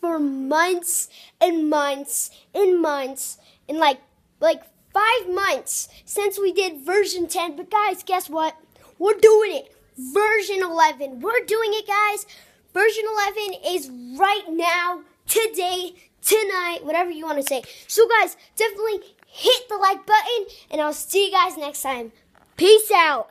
for months and months and months and like like five months since we did version 10. But guys, guess what? We're doing it. Version 11. We're doing it, guys. Version 11 is right now, today, tonight, whatever you want to say. So, guys, definitely hit the like button, and I'll see you guys next time. Peace out.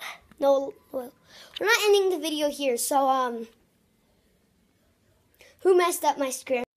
No, well, we're not ending the video here, so, um, who messed up my script?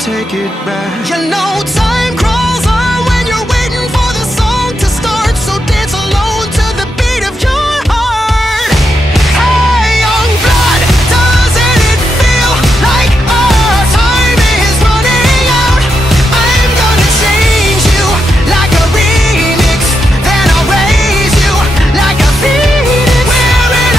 Take it back. You know,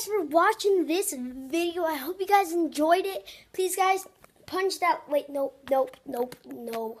guys for watching this video. I hope you guys enjoyed it. Please guys, punch that wait, nope, nope, nope, no.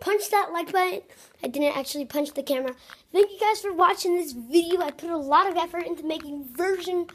Punch that like button. I didn't actually punch the camera. Thank you guys for watching this video. I put a lot of effort into making version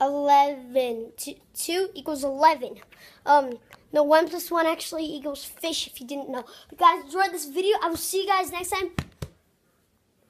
11. Two, two equals 11. Um, no, 1 plus 1 actually equals fish if you didn't know. But guys, enjoyed this video. I will see you guys next time.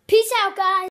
Peace out, guys.